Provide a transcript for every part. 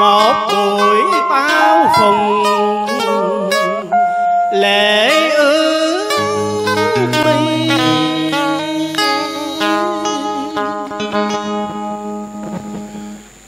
một buổi bao phùng. Lễ ước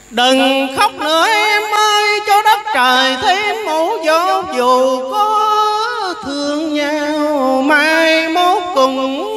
đừng khóc nữa em ơi cho đất trời thêm mũ vô dù có thương nhau, mai mốt cùng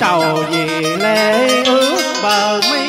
sầu gì lệ ước bờ mi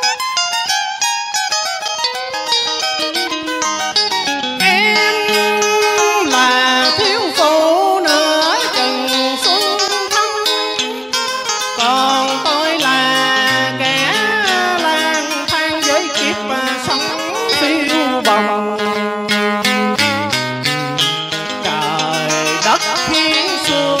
thiên xuống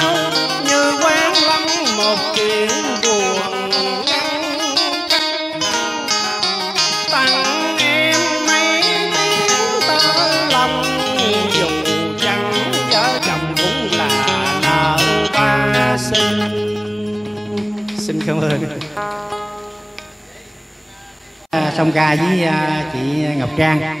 À, song ca với à, chị Ngọc Trang.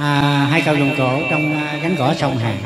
À, hai câu đồng cổ trong à, gánh gõ sông Hàn.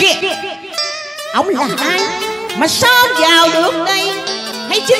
Kìa ông là ai mà sao vào được đây? Hay chứ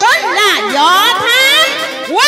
em là võ thái wow!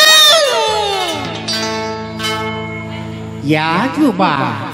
Dạ thưa bà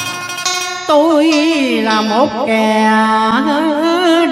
tôi là một kẻ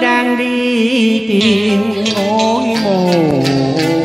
đang đi tìm ngôi mồ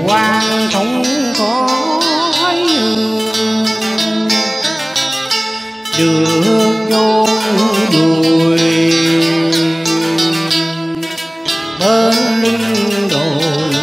quan không có được vô đùi bên linh đồi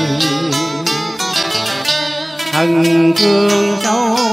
thần thương sâu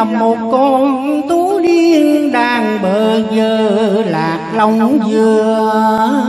là một con tú điên đang bờ giờ lạc lòng dừa.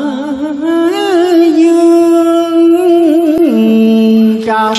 Dương trong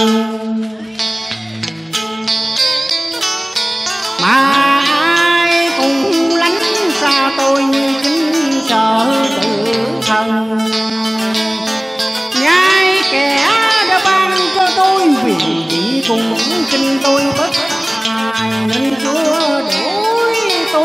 mà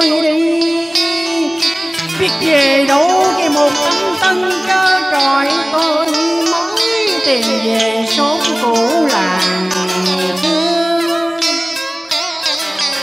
tôi đi. Biết về đâu cái một tấm tân cơ trọi tôi, mới tìm về số cũ làng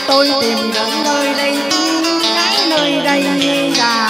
tôi tìm đến nơi đây, cái nơi đây đã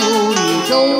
vui chung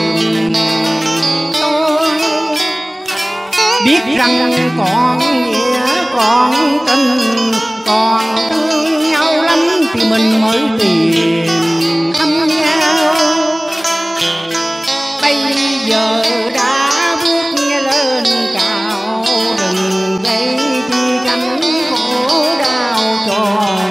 rằng còn nghĩa còn tình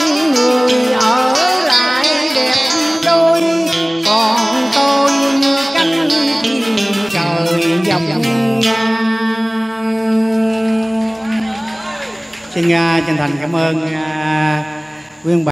chúc người ở lại đẹp đôi còn tôi như cánh chim trời dọc ngang xin uh, chân thành cảm ơn à, nguyên quý